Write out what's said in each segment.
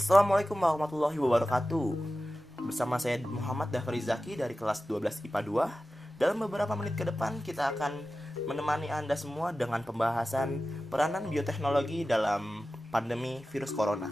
Assalamualaikum warahmatullahi wabarakatuh. Bersama saya Muhammad Dafri Zaki dari kelas 12 IPA 2 Dalam beberapa menit ke depan kita akan menemani Anda semua dengan pembahasan peranan bioteknologi dalam pandemi virus corona.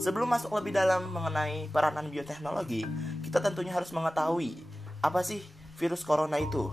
Sebelum masuk lebih dalam mengenai peranan bioteknologi Kita tentunya harus mengetahui apa sih virus corona itu.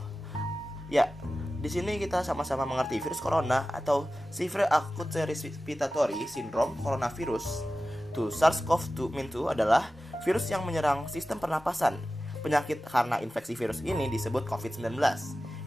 Ya, di sini kita sama-sama mengerti virus corona atau Severe Acute Respiratory Syndrome Coronavirus to SARS-CoV-2 adalah virus yang menyerang sistem pernapasan. Penyakit karena infeksi virus ini disebut COVID-19.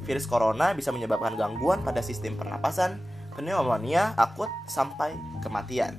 Virus corona bisa menyebabkan gangguan pada sistem pernapasan, pneumonia akut sampai kematian.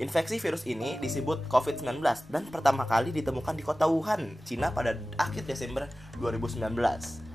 Infeksi virus ini disebut COVID-19 dan pertama kali ditemukan di kota Wuhan, Cina pada akhir Desember 2019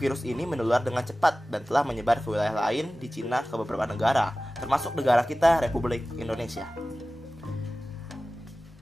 virus ini menular dengan cepat dan telah menyebar ke wilayah lain di Cina ke beberapa negara, termasuk negara kita Republik Indonesia.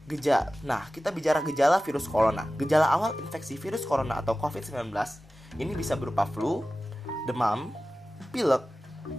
Gejala. Nah, kita bicara gejala virus corona. Gejala awal infeksi virus corona atau COVID-19 ini bisa berupa flu, demam, pilek,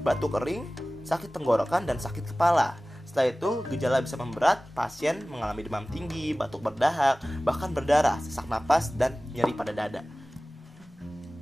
batuk kering, sakit tenggorokan, dan sakit kepala. Setelah itu, gejala bisa memberat, pasien mengalami demam tinggi, batuk berdahak, bahkan berdarah, sesak napas, dan nyeri pada dada.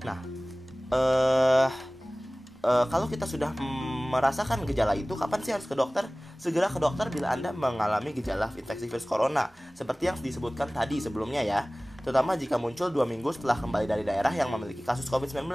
Nah, uh, uh, kalau kita sudah merasakan gejala itu, kapan sih harus ke dokter? Segera ke dokter bila Anda mengalami gejala infeksi virus corona, seperti yang disebutkan tadi sebelumnya ya. Terutama jika muncul dua minggu setelah kembali dari daerah yang memiliki kasus COVID-19.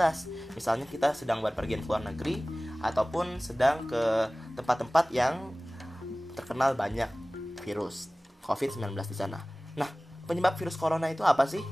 Misalnya kita sedang berpergian ke luar negeri, ataupun sedang ke tempat-tempat yang terkenal banyak virus COVID-19 di sana. Nah, penyebab virus corona itu apa sih?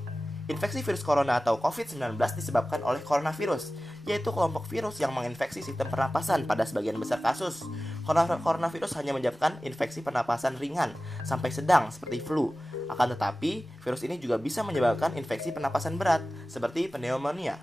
Infeksi virus corona atau COVID-19 disebabkan oleh coronavirus, yaitu kelompok virus yang menginfeksi sistem pernapasan pada sebagian besar kasus. Coronavirus hanya menyebabkan infeksi pernapasan ringan sampai sedang seperti flu. Akan tetapi, virus ini juga bisa menyebabkan infeksi pernapasan berat seperti pneumonia.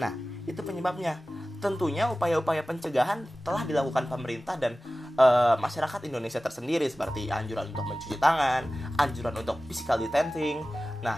Nah, itu penyebabnya. Tentunya upaya-upaya pencegahan telah dilakukan pemerintah dan uh, masyarakat Indonesia tersendiri seperti anjuran untuk mencuci tangan, anjuran untuk physical distancing. Nah,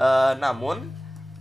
E, namun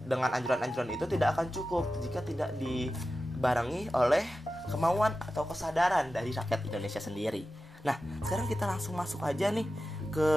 dengan anjuran-anjuran itu tidak akan cukup jika tidak dibarengi oleh kemauan atau kesadaran dari rakyat Indonesia sendiri. Nah, sekarang kita langsung masuk aja nih ke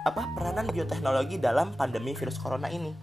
apa peranan bioteknologi dalam pandemi virus corona ini.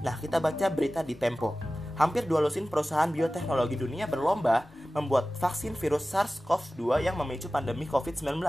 Nah, kita baca berita di Tempo. Hampir dua lusin perusahaan bioteknologi dunia berlomba membuat vaksin virus SARS-CoV-2 yang memicu pandemi COVID-19.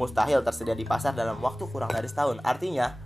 Mustahil tersedia di pasar dalam waktu kurang dari setahun. Artinya,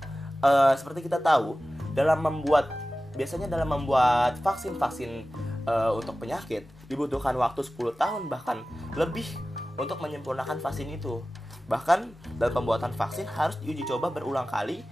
uh, seperti kita tahu dalam membuat biasanya dalam membuat vaksin-vaksin uh, untuk penyakit dibutuhkan waktu 10 tahun bahkan lebih untuk menyempurnakan vaksin itu. Bahkan dalam pembuatan vaksin harus diuji coba berulang kali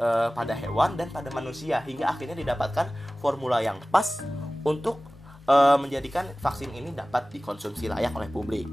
uh, pada hewan dan pada manusia hingga akhirnya didapatkan formula yang pas untuk uh, menjadikan vaksin ini dapat dikonsumsi layak oleh publik.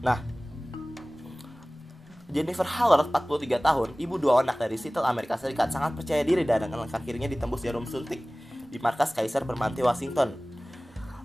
Nah, Jennifer Haller, 43 tahun, ibu dua anak dari Seattle, Amerika Serikat, sangat percaya diri dan dengan kirinya ditembus jarum suntik di markas Kaiser Permanente Washington.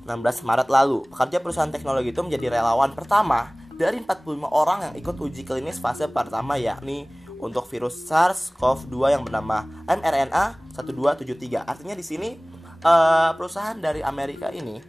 16 Maret lalu, pekerja perusahaan teknologi itu menjadi relawan pertama dari 45 orang yang ikut uji klinis fase pertama yakni untuk virus SARS-CoV-2 yang bernama mRNA 1273. Artinya di sini uh, perusahaan dari Amerika ini,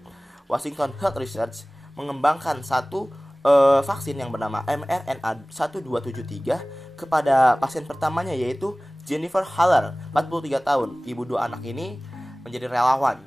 Washington Health Research, mengembangkan satu uh, vaksin yang bernama mRNA 1273 kepada pasien pertamanya yaitu Jennifer Haller, 43 tahun. Ibu dua anak ini menjadi relawan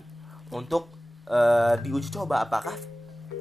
untuk uh, diuji coba apakah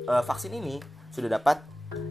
uh, vaksin ini sudah dapat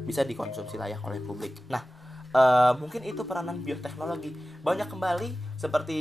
bisa dikonsumsi layak oleh publik. Nah, uh, mungkin itu peranan bioteknologi. Banyak kembali seperti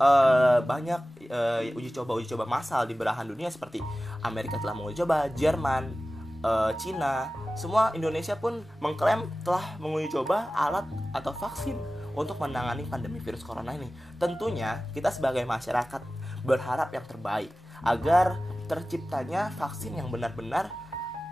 uh, banyak uh, uji coba uji coba massal di belahan dunia seperti Amerika telah menguji coba, Jerman, uh, Cina, semua Indonesia pun mengklaim telah menguji coba alat atau vaksin untuk menangani pandemi virus corona ini. Tentunya kita sebagai masyarakat berharap yang terbaik agar terciptanya vaksin yang benar-benar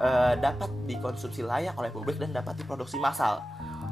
uh, dapat dikonsumsi layak oleh publik dan dapat diproduksi massal.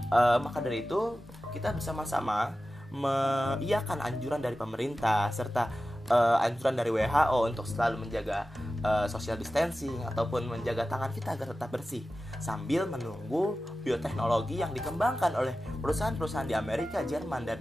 Uh, maka dari itu kita bersama-sama mengiyakan anjuran dari pemerintah serta uh, anjuran dari WHO untuk selalu menjaga uh, social distancing ataupun menjaga tangan kita agar tetap bersih sambil menunggu bioteknologi yang dikembangkan oleh perusahaan-perusahaan di Amerika, Jerman dan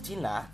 Cina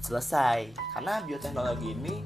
selesai karena bioteknologi ini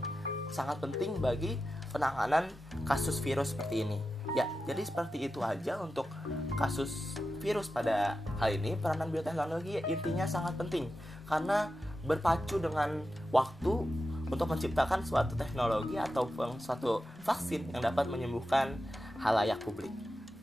sangat penting bagi penanganan kasus virus seperti ini. Ya, jadi seperti itu aja untuk kasus virus pada hal ini. Peranan bioteknologi intinya sangat penting karena berpacu dengan waktu untuk menciptakan suatu teknologi atau suatu vaksin yang dapat menyembuhkan halayak publik.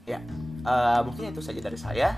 Ya, uh, mungkin itu saja dari saya.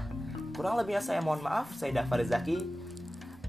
Kurang lebihnya saya mohon maaf. Saya Dafar Zaki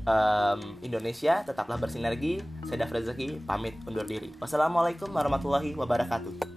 um, Indonesia tetaplah bersinergi. Saya Dafar Zaki pamit undur diri. Wassalamualaikum warahmatullahi wabarakatuh.